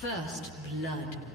First blood.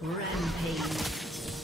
Rampage.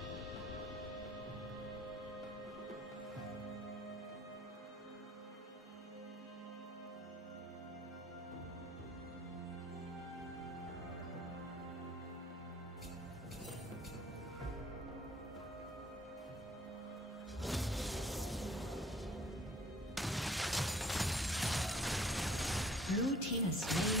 team has slain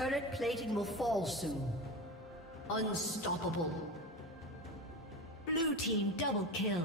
Turret plating will fall soon. Unstoppable. Blue team double kill.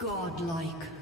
Godlike.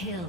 Kill.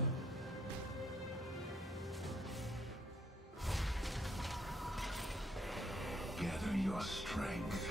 Gather your strength.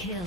Kill.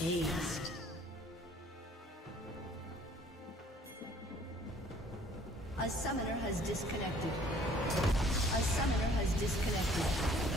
Aced. A summoner has disconnected. A summoner has disconnected.